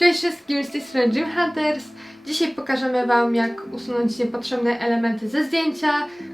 Cześć wszystkim, z tej strony Jim Hunters. Dzisiaj pokażemy Wam, jak usunąć niepotrzebne elementy ze zdjęcia,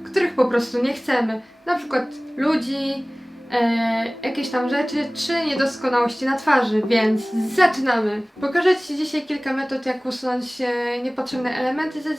których po prostu nie chcemy. Na przykład ludzi, e, jakieś tam rzeczy, czy niedoskonałości na twarzy, więc zaczynamy! Pokażę Ci dzisiaj kilka metod, jak usunąć e, niepotrzebne elementy ze,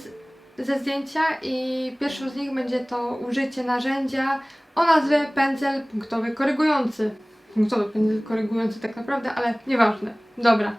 ze zdjęcia i pierwszą z nich będzie to użycie narzędzia o nazwie pędzel punktowy korygujący. Punktowy pędzel korygujący tak naprawdę, ale nieważne. Dobra.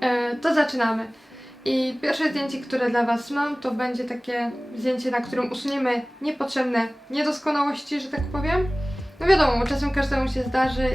E, to zaczynamy. I pierwsze zdjęcie, które dla Was mam, to będzie takie zdjęcie, na którym usuniemy niepotrzebne niedoskonałości, że tak powiem. No wiadomo, czasem każdemu się zdarzy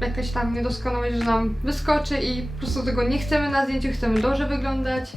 jakaś tam niedoskonałość, że nam wyskoczy i po prostu tego nie chcemy na zdjęciu, chcemy dobrze wyglądać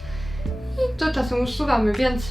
i to czasem usuwamy, więc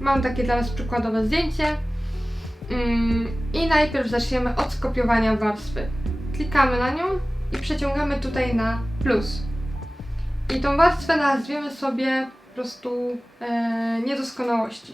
mam takie dla Was przykładowe zdjęcie. Mm, I najpierw zaczniemy od skopiowania warstwy. Klikamy na nią i przeciągamy tutaj na plus. I tą warstwę nazwiemy sobie po prostu e, niedoskonałości.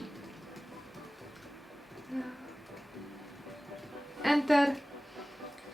Enter.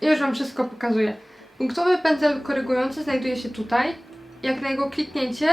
I już Wam wszystko pokazuję. Punktowy pędzel korygujący znajduje się tutaj. Jak na jego kliknięcie,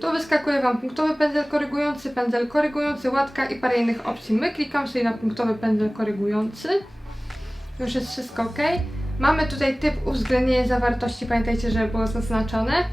to wyskakuje Wam punktowy pędzel korygujący, pędzel korygujący, łatka i parę innych opcji. My klikamy sobie na punktowy pędzel korygujący. Już jest wszystko ok. Mamy tutaj typ uwzględnienia zawartości, pamiętajcie, żeby było zaznaczone.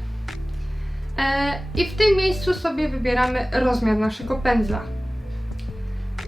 E, I w tym miejscu sobie wybieramy rozmiar naszego pędzla.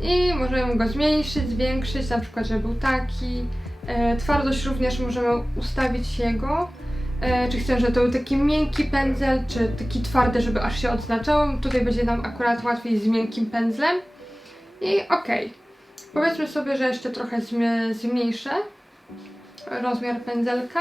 I możemy go zmniejszyć, zwiększyć, na przykład, żeby był taki. E, Twardość również możemy ustawić jego. E, Czy chcemy, żeby to był taki miękki pędzel, czy taki twardy, żeby aż się odznaczało. Tutaj będzie nam akurat łatwiej z miękkim pędzlem. I okej. Powiedzmy sobie, że jeszcze trochę zmniejszę rozmiar pędzelka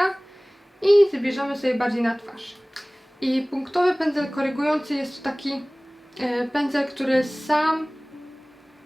i zbliżamy sobie bardziej na twarz. I punktowy pędzel korygujący jest to taki e, pędzel, który sam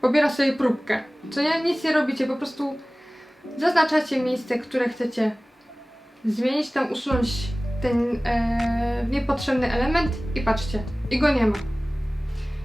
pobiera sobie próbkę. Co nie, nic nie robicie, po prostu zaznaczacie miejsce, które chcecie zmienić, tam usunąć ten e, niepotrzebny element i patrzcie, i go nie ma.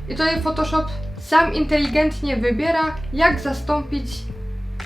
I tutaj Photoshop sam inteligentnie wybiera, jak zastąpić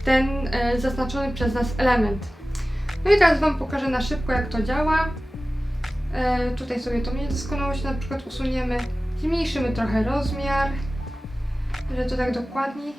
ten e, zaznaczony przez nas element. No i teraz Wam pokażę na szybko, jak to działa. E, tutaj sobie tą niedoskonałość na przykład usuniemy, zmniejszymy trochę rozmiar, żeby to tak dokładniej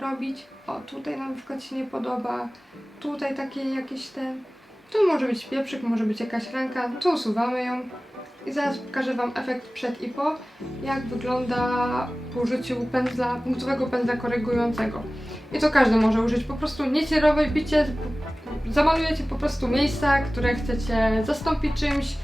robić. O, tutaj na przykład się nie podoba, tutaj takie jakieś ten, tu może być pieprzyk, może być jakaś ręka, tu usuwamy ją. I zaraz pokażę Wam efekt przed i po, jak wygląda po użyciu pędzla, punktowego pędzla korygującego. I to każdy może użyć, po prostu nie robicie, zamalujecie po prostu miejsca, które chcecie zastąpić czymś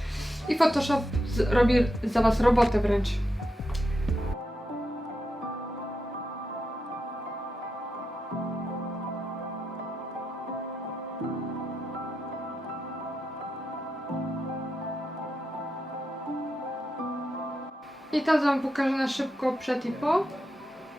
i Photoshop robi za Was robotę wręcz. I teraz Wam pokażę na szybko przed i po.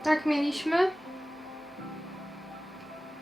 Tak mieliśmy.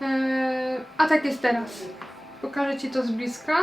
Eee, a tak jest teraz. Pokażę Ci to z bliska.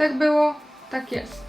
Tak było, tak jest.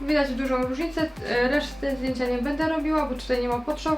Widać dużą różnicę. E, Reszty zdjęcia nie będę robiła, bo tutaj nie ma po co.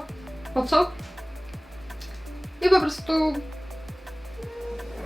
Po co? I po prostu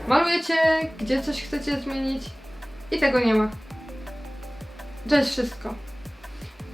malujecie, gdzie coś chcecie zmienić i tego nie ma. To jest wszystko.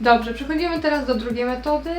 Dobrze, przechodzimy teraz do drugiej metody.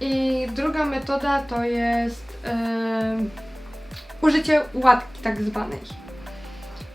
I druga metoda to jest em, użycie łatki tak zwanej.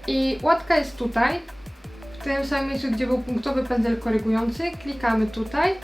I łatka jest tutaj, tym samym miejscu, gdzie był punktowy pędzel korygujący. Klikamy tutaj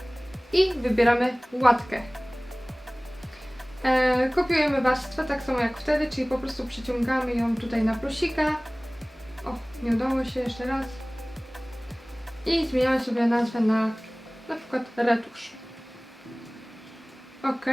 i wybieramy łatkę. E, kopiujemy warstwę tak samo jak wtedy, czyli po prostu przyciągamy ją tutaj na plusika. O, nie udało się jeszcze raz. I zmieniamy sobie nazwę na na przykład retusz. Ok.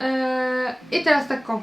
Eee, I teraz tak o.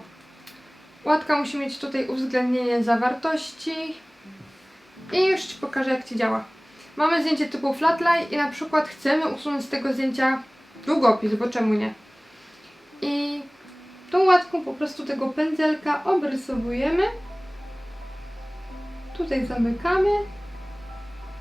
Łatka musi mieć tutaj uwzględnienie zawartości. I już Ci pokażę jak Ci działa. Mamy zdjęcie typu flatline i na przykład chcemy usunąć z tego zdjęcia długopis, bo czemu nie? I tą łatką po prostu tego pędzelka obrysowujemy. Tutaj zamykamy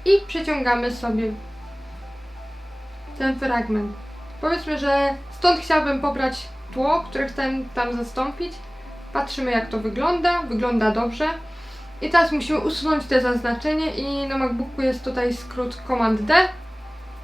i przeciągamy sobie ten fragment. Powiedzmy, że stąd chciałabym pobrać tło, które chcę tam zastąpić. Patrzymy jak to wygląda. Wygląda dobrze. I teraz musimy usunąć te zaznaczenie i na MacBooku jest tutaj skrót Command D.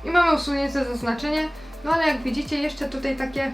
I mamy usunięte zaznaczenie. No ale jak widzicie jeszcze tutaj takie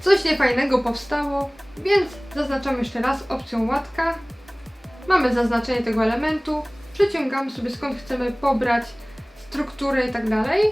coś niefajnego powstało, więc zaznaczamy jeszcze raz opcją łatka. Mamy zaznaczenie tego elementu, przeciągamy sobie skąd chcemy pobrać strukturę i tak dalej.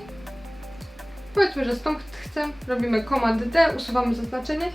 Powiedzmy, że stąd chcę, robimy Command D, usuwamy zaznaczenie.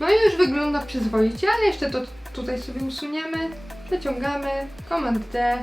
No i już wygląda przyzwoicie, ale jeszcze to tutaj sobie usuniemy, przeciągamy, Command D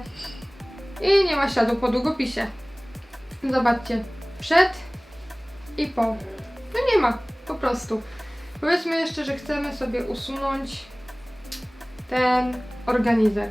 i nie ma śladu po długopisie. Zobaczcie, przed i po. No nie ma, po prostu. Powiedzmy jeszcze, że chcemy sobie usunąć ten organizer.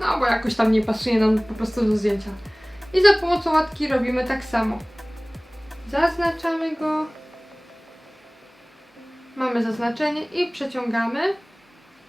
No, bo jakoś tam nie pasuje nam po prostu do zdjęcia. I za pomocą łatki robimy tak samo. Zaznaczamy go. Mamy zaznaczenie i przeciągamy.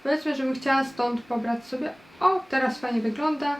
Powiedzmy, żebym chciała stąd pobrać sobie. O, teraz fajnie wygląda.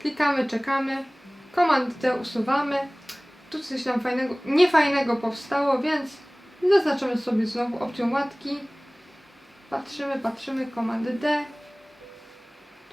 Klikamy, czekamy. Komand D usuwamy. Tu coś nam fajnego, niefajnego powstało, więc zaznaczamy sobie znowu opcją łatki. Patrzymy, patrzymy, komand D.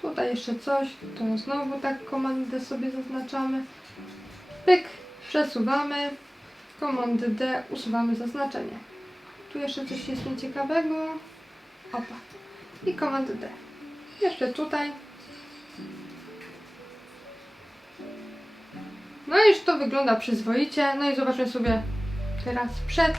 Tutaj jeszcze coś, to znowu tak komand D sobie zaznaczamy. Pyk, przesuwamy. Komand D, usuwamy zaznaczenie. Tu jeszcze coś jest nieciekawego. Opa. I komand D. Jeszcze tutaj. No i już to wygląda przyzwoicie. No i zobaczmy sobie teraz przed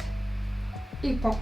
i po.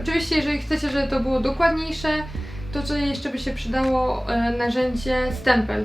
Oczywiście, jeżeli chcecie, żeby to było dokładniejsze, to co jeszcze by się przydało e, narzędzie stempel.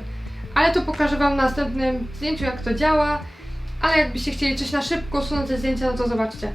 Ale to pokażę Wam w następnym zdjęciu, jak to działa. Ale jakbyście chcieli coś na szybko usunąć ze zdjęcia, no to zobaczcie.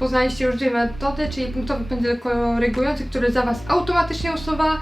Poznaliście już dwie metody, czyli punktowy pędzel korygujący, który za Was automatycznie usuwa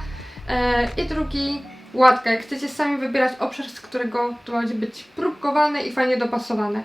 e, i drugi łatka. Jak chcecie sami wybierać obszar, z którego to będzie być próbkowane i fajnie dopasowane.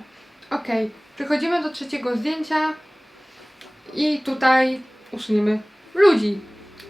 Ok, przechodzimy do trzeciego zdjęcia i tutaj usuniemy ludzi.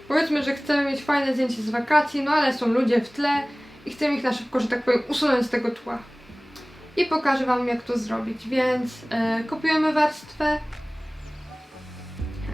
Powiedzmy, że chcemy mieć fajne zdjęcie z wakacji, no ale są ludzie w tle i chcemy ich na szybko, że tak powiem, usunąć z tego tła. I pokażę Wam, jak to zrobić. Więc e, kopiujemy warstwę,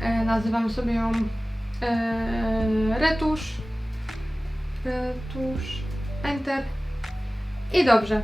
e, nazywamy sobie ją e, retusz, retusz, enter i dobrze.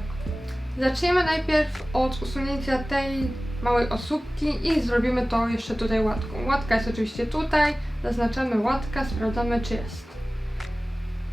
Zaczniemy najpierw od usunięcia tej małej osóbki i zrobimy to jeszcze tutaj łatką. Łatka jest oczywiście tutaj, zaznaczamy łatka, sprawdzamy czy jest.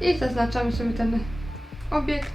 I zaznaczamy sobie ten obiekt.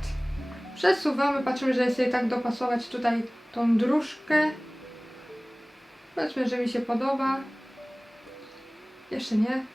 Przesuwamy, patrzymy, że jest sobie tak dopasować tutaj tą dróżkę. Powiedzmy, że mi się podoba. Jeszcze nie.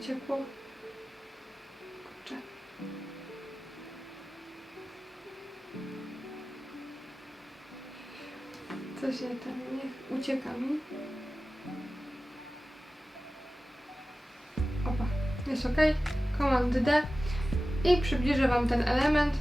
Uciekło. Kurczę. Coś nie tam, niech ucieka mi. Opa, jest ok. Command D i przybliżę Wam ten element.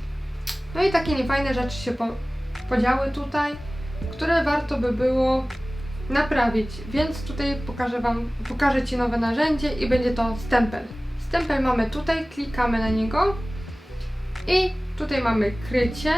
No i takie niefajne rzeczy się po, podziały tutaj, które warto by było naprawić. Więc tutaj pokażę Wam, pokażę Ci nowe narzędzie i będzie to stempel. Stempel mamy tutaj, klikamy na niego i tutaj mamy krycie.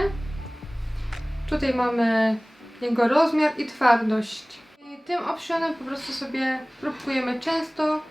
Tutaj mamy jego rozmiar i twardość. I tym optionem po prostu sobie próbkujemy często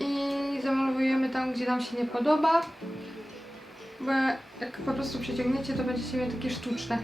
i zamalowujemy tam, gdzie nam się nie podoba. Bo jak po prostu przeciągniecie, to będziecie mieli takie sztuczne.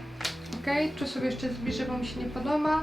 Ok, tu sobie jeszcze zbliżę, bo mi się nie podoba.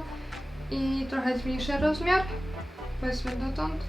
I trochę zmniejszę rozmiar. Powiedzmy dotąd.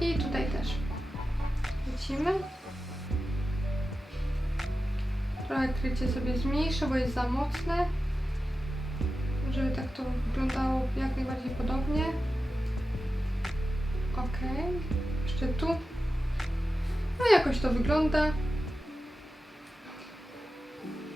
I tutaj też. Lecimy. Trochę krycie sobie zmniejszę, bo jest za mocne. Żeby tak to wyglądało jak najbardziej podobnie. Ok. Jeszcze tu. No jakoś to wygląda.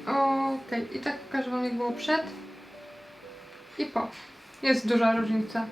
Okej, i tak pokażę Wam jak było przed i po. Jest duża różnica.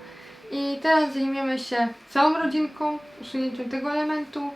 I teraz zajmiemy się całą rodzinką, usunięciem tego elementu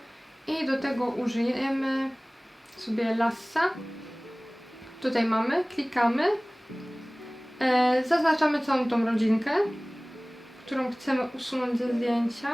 i do tego użyjemy sobie lassa. Tutaj mamy, klikamy, e, zaznaczamy całą tą rodzinkę, którą chcemy usunąć ze zdjęcia.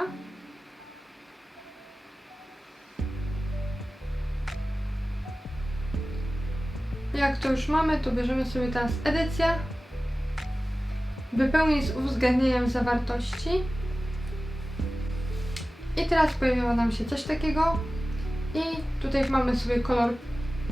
Jak to już mamy, to bierzemy sobie teraz edycję. Wypełnić z uwzględnieniem zawartości. I teraz pojawiło nam się coś takiego. I tutaj mamy sobie kolor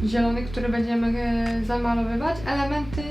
zielony, który będziemy e, zamalowywać, elementy,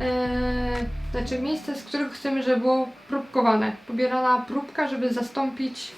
e, znaczy miejsce, z których chcemy, żeby było próbkowane. Pobierana próbka, żeby zastąpić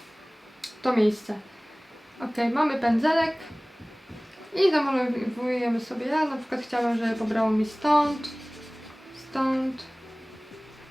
to miejsce. Ok, mamy pędzelek i zamalowujemy sobie. Ja na przykład chciałam, żeby pobrało mi stąd, stąd.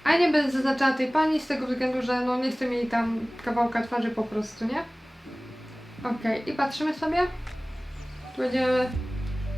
A nie będę zaznaczała tej pani z tego względu, że no nie chcę mieć tam kawałka twarzy po prostu, nie? Ok, i patrzymy sobie. Tu będziemy,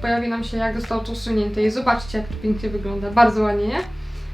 pojawi nam się jak zostało to usunięte i zobaczcie jak to pięknie wygląda, bardzo ładnie, nie?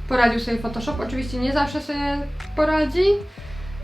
Poradził sobie Photoshop, oczywiście nie zawsze sobie poradzi,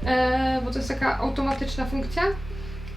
e, bo to jest taka automatyczna funkcja.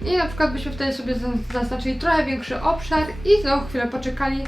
I na przykład byśmy wtedy sobie zaz- zaznaczyli trochę większy obszar i znowu chwilę poczekali,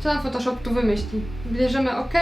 co nam Photoshop tu wymyśli. Bierzemy OK.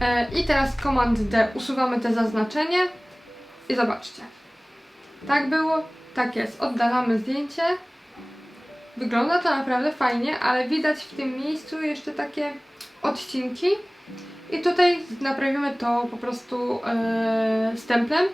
E, I teraz Command D usuwamy te zaznaczenie i zobaczcie. Tak było, tak jest. Oddalamy zdjęcie. Wygląda to naprawdę fajnie, ale widać w tym miejscu jeszcze takie odcinki. I tutaj naprawimy to po prostu e, stemplem.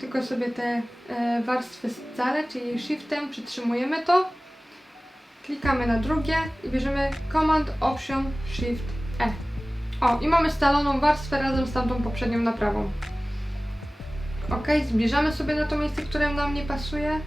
Tylko sobie te e, warstwy scale, czyli shiftem przytrzymujemy to. Klikamy na drugie i bierzemy Command Option Shift E. O, i mamy scaloną warstwę razem z tamtą poprzednią naprawą. Ok, zbliżamy sobie na to miejsce, które nam nie pasuje.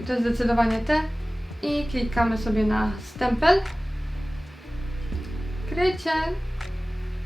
I to jest zdecydowanie te. I klikamy sobie na stempel. Krycie.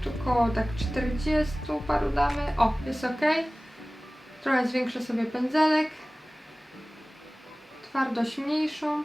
Tu koło tak 40 paru damy. O, jest ok. Trochę zwiększę sobie pędzelek. Twardość mniejszą.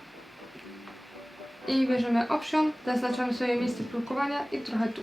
I bierzemy option, zaznaczamy sobie miejsce próbkowania i trochę tu.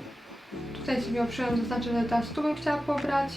Tutaj sobie option zaznaczę, że teraz tu bym chciała pobrać.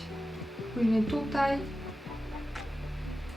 Później tutaj.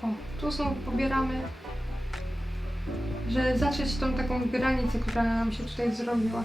O, tu znowu pobieramy. Że zacząć tą taką granicę, która nam się tutaj zrobiła.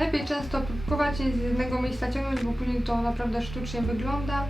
Lepiej często próbkować nie z jednego miejsca ciągnąć, bo później to naprawdę sztucznie wygląda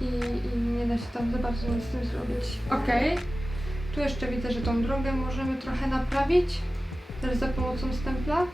i, i nie da się tam za bardzo nic z tym zrobić. Ok. Tu jeszcze widzę, że tą drogę możemy trochę naprawić. Też za pomocą stempla.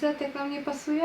Z jak nam nie pasuje.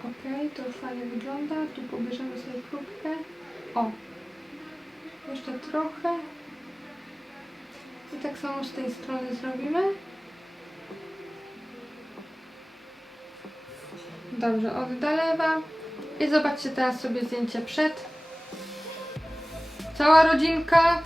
Ok, to fajnie wygląda. Tu pobierzemy sobie próbkę. O! Jeszcze trochę. I tak samo z tej strony zrobimy. Dobrze, oddalewam. I zobaczcie teraz sobie zdjęcie przed. Cała rodzinka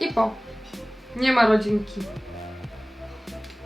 i po. Nie ma rodzinki.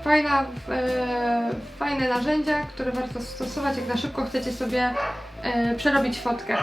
Fajna, e, fajne narzędzia, które warto stosować, jak na szybko chcecie sobie e, przerobić fotkę.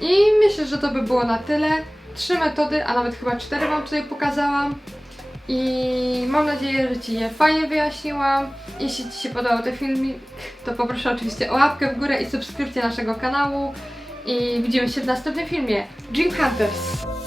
I myślę, że to by było na tyle. Trzy metody, a nawet chyba cztery Wam tutaj pokazałam. I mam nadzieję, że Ci je fajnie wyjaśniłam. Jeśli Ci się podobał ten filmik, to poproszę oczywiście o łapkę w górę i subskrypcję naszego kanału. I widzimy się w następnym filmie. Dream Hunters!